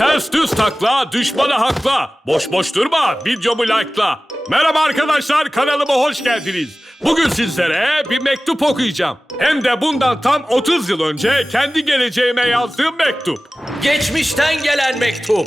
Ters düz takla, düşmanı hakla. Boş boş durma, videomu like'la. Merhaba arkadaşlar, kanalıma hoş geldiniz. Bugün sizlere bir mektup okuyacağım. Hem de bundan tam 30 yıl önce kendi geleceğime yazdığım mektup. Geçmişten gelen mektup.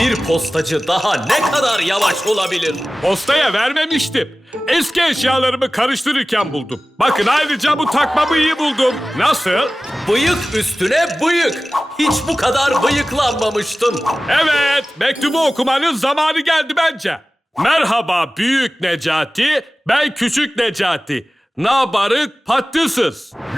Bir postacı daha ne kadar yavaş olabilir? Postaya vermemiştim. Eski eşyalarımı karıştırırken buldum. Bakın ayrıca bu takmamı iyi buldum. Nasıl? Bıyık üstüne bıyık. Hiç bu kadar bıyıklanmamıştın. Evet, mektubu okumanın zamanı geldi bence. Merhaba büyük Necati, ben küçük Necati. Nabarık patlısız.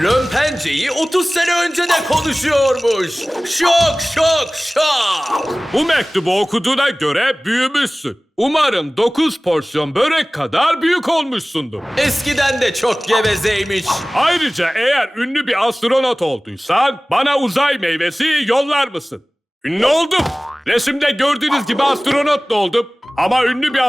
Lömpenceyi 30 sene önce de konuşuyormuş. Şok şok şok. Bu mektubu okuduğuna göre büyümüşsün. Umarım 9 porsiyon börek kadar büyük olmuşsundur. Eskiden de çok gevezeymiş. Ayrıca eğer ünlü bir astronot olduysan bana uzay meyvesi yollar mısın? Ünlü oldum. Resimde gördüğünüz gibi astronot da oldum. Ama ünlü bir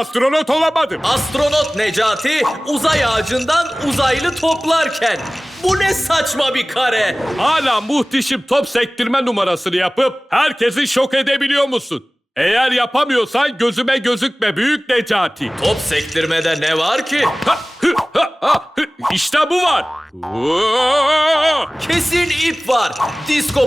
astronot olamadım. Astronot Necati uzay ağacından uzaylı toplarken. Bu ne saçma bir kare. Hala muhteşem top sektirme numarasını yapıp herkesi şok edebiliyor musun? Eğer yapamıyorsan gözüme gözükme büyük Necati. Top sektirmede ne var ki? Ha, hı, ha, ha, hı. İşte bu var. Oo! Kesin ip var. Disko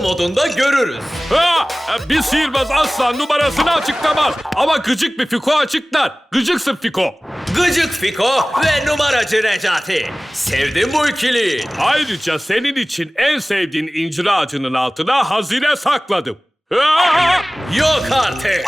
modunda görürüz. Ha, bir sihirbaz asla numarasını açıklamaz. Ama gıcık bir Fiko açıklar. Gıcıksın Fiko. Gıcık Fiko ve numaracı Necati. Sevdim bu ikiliyi. Ayrıca senin için en sevdiğin incir ağacının altına hazine sakladım. Ha! Yok artık.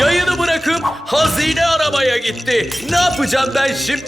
Yayını bırakıp hazine aramaya gitti. Ne yapacağım ben şimdi?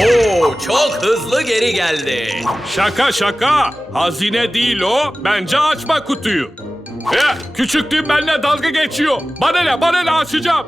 Oo, çok hızlı geri geldi. Şaka şaka. Hazine değil o. Bence açma kutuyu. Ya, küçüklüğüm benimle dalga geçiyor. Bana ne bana ne açacağım.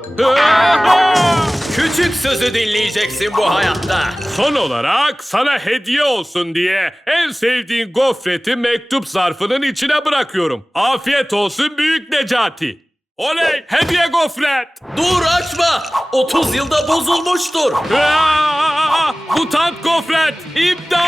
Küçük sözü dinleyeceksin bu hayatta. Son olarak sana hediye olsun diye en sevdiğin gofreti mektup zarfının içine bırakıyorum. Afiyet olsun büyük Necati. Oley hediye gofret. Dur açma. 30 yılda bozulmuştur. Aa, mutant gofret. İmdat.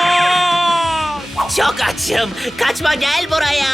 Çok açım. Kaçma gel buraya.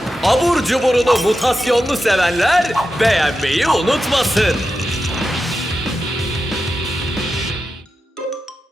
Abur cuburunu mutasyonlu sevenler beğenmeyi unutmasın.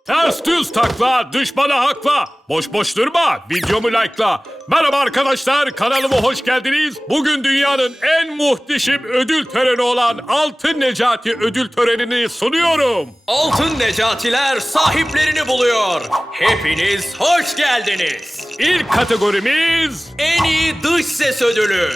Ters düz takla, düşmana hakla. Boş boş durma, videomu like'la. Merhaba arkadaşlar, kanalıma hoş geldiniz. Bugün dünyanın en muhteşem ödül töreni olan Altın Necati ödül törenini sunuyorum. Altın Necatiler sahiplerini buluyor. Hepiniz hoş geldiniz. İlk kategorimiz En iyi dış ses ödülü.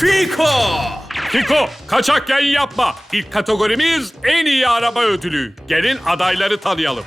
Fiko. Fiko, kaçak yayın yapma. İlk kategorimiz en iyi araba ödülü. Gelin adayları tanıyalım.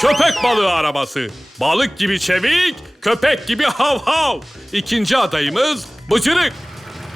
Köpek balığı arabası. Balık gibi çevik, köpek gibi hav hav. İkinci adayımız Bıcırık.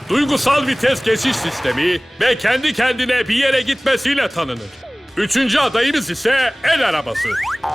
Duygusal vites geçiş sistemi ve kendi kendine bir yere gitmesiyle tanınır. Üçüncü adayımız ise el arabası.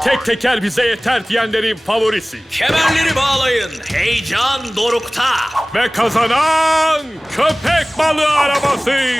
Tek teker bize yeter diyenlerin favorisi. Kemerleri bağlayın. Heyecan dorukta. Ve kazanan köpek balığı arabası.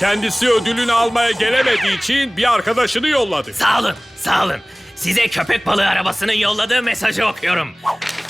Kendisi ödülünü almaya gelemediği için bir arkadaşını yolladı. Sağ olun, sağ olun. Size köpek balığı arabasının yolladığı mesajı okuyorum.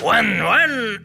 One one.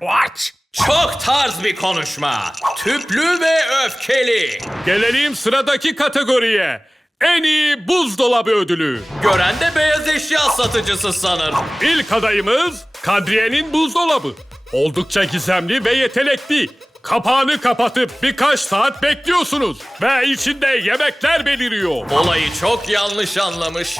Watch. Çok tarz bir konuşma. Tüplü ve öfkeli. Gelelim sıradaki kategoriye. En iyi buzdolabı ödülü. Gören de beyaz eşya satıcısı sanır. İlk adayımız Kadriye'nin buzdolabı. Oldukça gizemli ve yetenekli. Kapağını kapatıp birkaç saat bekliyorsunuz ve içinde yemekler beliriyor. Olayı çok yanlış anlamış.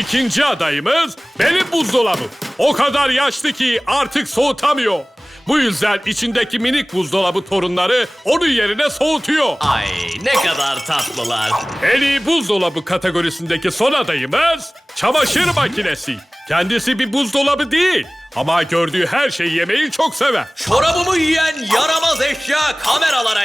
İkinci adayımız benim buzdolabım. O kadar yaşlı ki artık soğutamıyor. Bu yüzden içindeki minik buzdolabı torunları onun yerine soğutuyor. Ay ne kadar tatlılar. En iyi buzdolabı kategorisindeki son adayımız çamaşır makinesi. Kendisi bir buzdolabı değil ama gördüğü her şeyi yemeyi çok sever. Çorabımı yiyen yaramaz eşya kameralara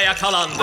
yakalandı.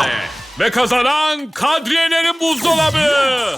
Ve kazanan Kadriyelerin buzdolabı.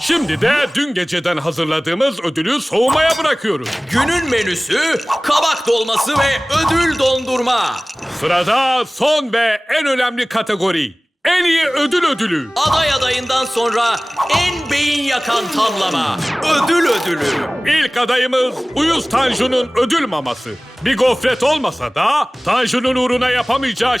Şimdi de dün geceden hazırladığımız ödülü soğumaya bırakıyoruz. Günün menüsü kabak dolması ve ödül dondurma. Sırada son ve en önemli kategori. En iyi ödül ödülü. Aday adayından sonra en beyin yakan tamlama. Ödül ödülü. İlk adayımız Uyuz Tanju'nun ödül maması. Bir gofret olmasa da Tanju'nun uğruna yapamayacağı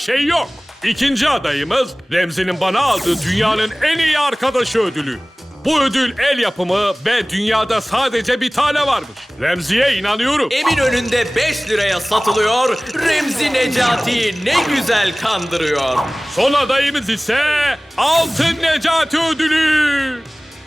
şey yok. İkinci adayımız Remzi'nin bana aldığı dünyanın en iyi arkadaşı ödülü. Bu ödül el yapımı ve dünyada sadece bir tane varmış. Remzi'ye inanıyorum. Emin önünde 5 liraya satılıyor. Remzi Necati'yi ne güzel kandırıyor. Son adayımız ise Altın Necati Ödülü.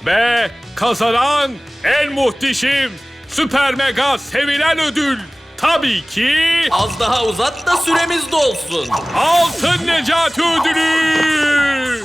Ve kazanan en muhteşem, süper mega sevilen ödül. Tabii ki Az daha uzat da süremiz dolsun. Altın Necati Ödülü.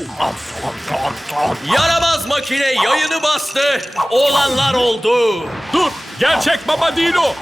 Yaramaz makine yayını bastı. Olanlar oldu. Dur, gerçek baba değil o.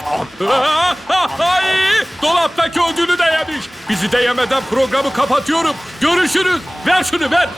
Ay, dolaptaki ödülü de yemiş. Bizi de yemeden programı kapatıyorum. Görüşürüz. Ver şunu ver.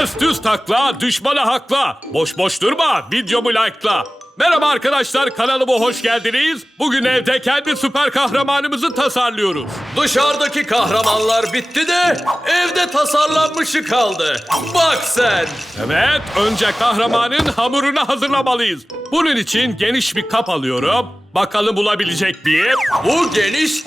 Ters düz takla, düşmana hakla. Boş boş durma, videomu like'la. Merhaba arkadaşlar, kanalıma hoş geldiniz. Bugün evde kendi süper kahramanımızı tasarlıyoruz. Dışarıdaki kahramanlar bitti de evde tasarlanmışı kaldı. Bak sen. Evet, önce kahramanın hamurunu hazırlamalıyız. Bunun için geniş bir kap alıyorum. Bakalım bulabilecek miyim? Bu geniş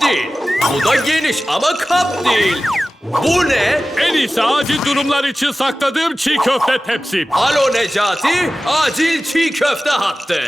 değil. Bu da geniş ama kap değil. Bu ne? En iyisi acil durumlar için sakladığım çiğ köfte tepsim. Alo Necati, acil çiğ köfte hattı.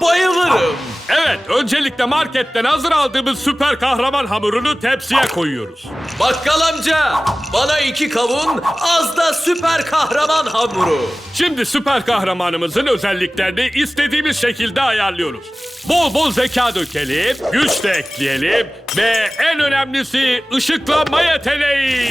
Bayılırım. Evet, öncelikle marketten hazır aldığımız süper kahraman hamurunu tepsiye koyuyoruz. Bakkal amca, bana iki kavun, az da süper kahraman hamuru. Şimdi süper kahramanımızın özelliklerini istediğimiz şekilde ayarlıyoruz. Bol bol zeka dökelim, güç de ekleyelim ve en önemlisi ışıklanma yeteneği.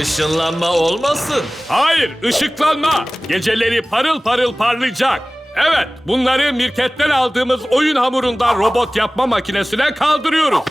Işınlanma olmasın. Hayır, ışıklanma. Geceleri parıl parıl parlayacak. Evet, bunları mirketten aldığımız oyun hamurundan robot yapma makinesine kaldırıyoruz.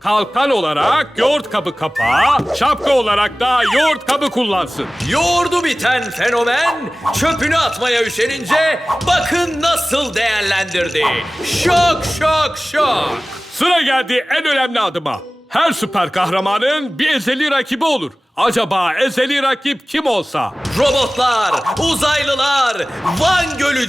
Kalkan olarak yoğurt kabı kapağı, şapka olarak da yoğurt kabı kullansın. Yoğurdu biten fenomen çöpünü atmaya üşenince bakın nasıl değerlendirdi. Şok şok şok. Sıra geldi en önemli adıma. Her süper kahramanın bir ezeli rakibi olur. Acaba ezeli rakip kim olsa? Robotlar, uzaylılar, Van Gölü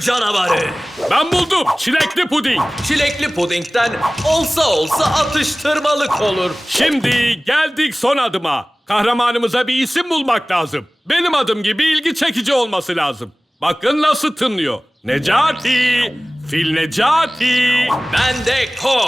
canavarı. Ben buldum. Çilekli puding. Çilekli pudingden olsa olsa atıştırmalık olur. Şimdi geldik son adıma. Kahramanımıza bir isim bulmak lazım. Benim adım gibi ilgi çekici olması lazım. Bakın nasıl tınlıyor. Necati. Fil Necati. Ben de Ko.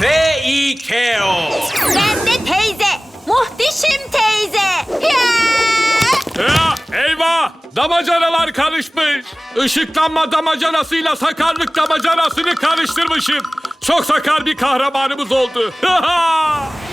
F-I-K-O. Ben de teyze. Muhteşem teyze. Ya! Ya, eyvah! Damacanalar karışmış. Işıklanma damacanasıyla sakarlık damacanasını karıştırmışım. Çok sakar bir kahramanımız oldu.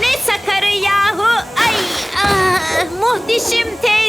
Ne sakarı yahu. Ay, ah, muhteşem teyze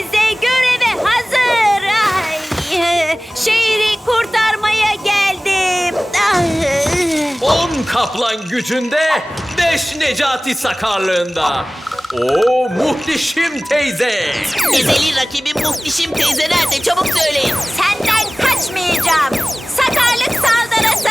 kaplan gücünde, beş Necati sakarlığında. Oo muhteşem teyze. Ezeli rakibim muhteşem teyze nerede? Çabuk söyleyin. Senden kaçmayacağım. Sakarlık saldırısı.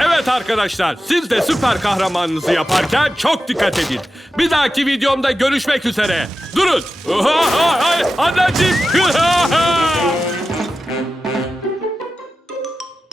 Evet arkadaşlar, siz de süper kahramanınızı yaparken çok dikkat edin. Bir dahaki videomda görüşmek üzere. Durun. Anneciğim.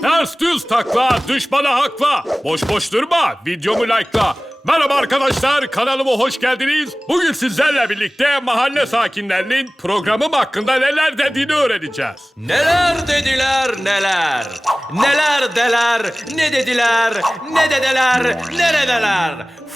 Ters düz takla, düşmana hakla. Boş boş durma, videomu like'la. Merhaba arkadaşlar, kanalıma hoş geldiniz. Bugün sizlerle birlikte mahalle sakinlerinin programım hakkında neler dediğini öğreneceğiz. Neler dediler neler. Neler deler, ne dediler, ne dedeler, neredeler.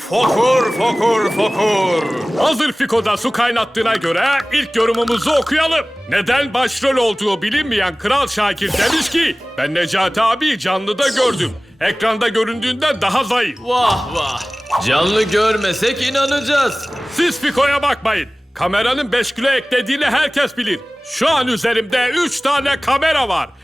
Fokur fokur fokur. Hazır Fiko'da su kaynattığına göre ilk yorumumuzu okuyalım. Neden başrol olduğu bilinmeyen Kral Şakir demiş ki ben Necati abi canlıda gördüm. Ekranda göründüğünden daha zayıf. Vah vah. Canlı görmesek inanacağız. Siz Fiko'ya bakmayın. Kameranın 5 kilo eklediğini herkes bilir. Şu an üzerimde 3 tane kamera var.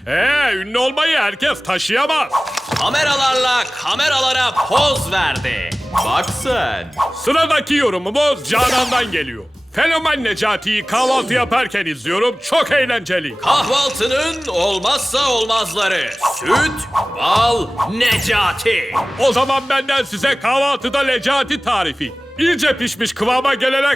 Ee, ünlü olmayı herkes taşıyamaz. Kameralarla kameralara poz verdi. Bak sen. Sıradaki yorumumuz Canan'dan geliyor. Fenomen Necati'yi kahvaltı yaparken izliyorum. Çok eğlenceli. Kahvaltının olmazsa olmazları. Süt, bal, Necati. O zaman benden size kahvaltıda Necati tarifi. İyice pişmiş kıvama gelene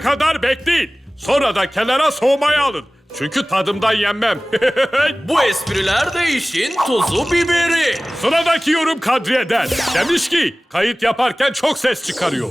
kadar bekleyin. Sonra da kenara soğumaya alın. Çünkü tadımdan yenmem. Bu espriler de işin tuzu biberi. Sıradaki yorum Kadriye'den. Demiş ki kayıt yaparken çok ses çıkarıyor.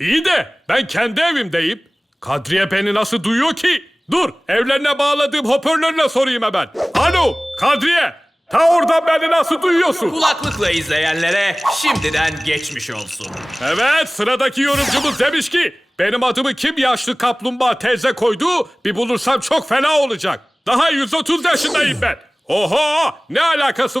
İyi de ben kendi evimdeyim. Kadriye beni nasıl duyuyor ki? Dur evlerine bağladığım hoparlörle sorayım hemen. Alo Kadriye. Ta oradan beni nasıl duyuyorsun? Kulaklıkla izleyenlere şimdiden geçmiş olsun. Evet sıradaki yorumcumuz demiş ki benim adımı kim yaşlı kaplumbağa teyze koydu bir bulursam çok fena olacak. Daha 130 yaşındayım ben. Oho ne alakası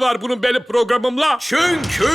var bunun benim programımla? Çünkü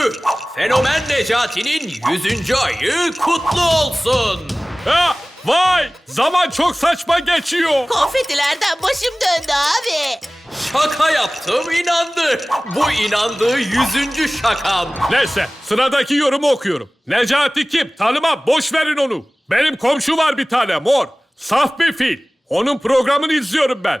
Fenomen Necati'nin 100. ayı kutlu olsun. Ha, vay zaman çok saçma geçiyor. Konfetilerden başım döndü abi. Şaka yaptım inandı. Bu inandığı 100. şakam. Neyse sıradaki yorumu okuyorum. Necati kim? Tanımam boş verin onu. Benim komşu var bir tane mor. Saf bir fil. Onun programını izliyorum ben.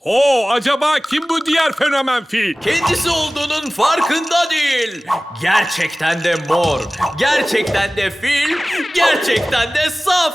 Oo acaba kim bu diğer fenomen fil? Kendisi olduğunun farkında değil. Gerçekten de mor. Gerçekten de fil. Gerçekten de saf.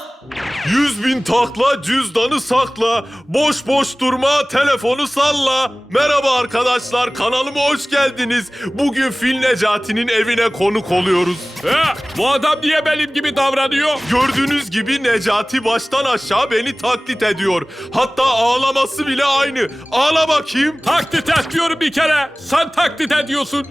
Yüz bin takla cüzdanı sakla. Boş boş durma telefonu salla. Merhaba arkadaşlar kanalıma hoş geldiniz. Bugün Fil Necati'nin evine konuk oluyoruz. Ha, bu adam niye benim gibi davranıyor? Gördüğünüz gibi Necati baştan aşağı beni taklit ediyor. Hatta ağlaması bile aynı. Ağla bakayım. Taklit et diyorum bir kere. Sen taklit ediyorsun.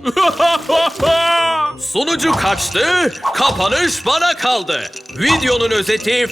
Sunucu kaçtı, kapanış bana kaldı. Videonun özeti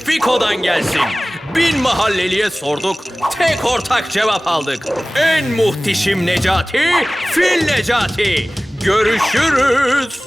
Fiko'dan gelsin. Bin mahalleliye sorduk, tek ortak cevap aldık. En muhteşem Necati, Fil Necati. Görüşürüz.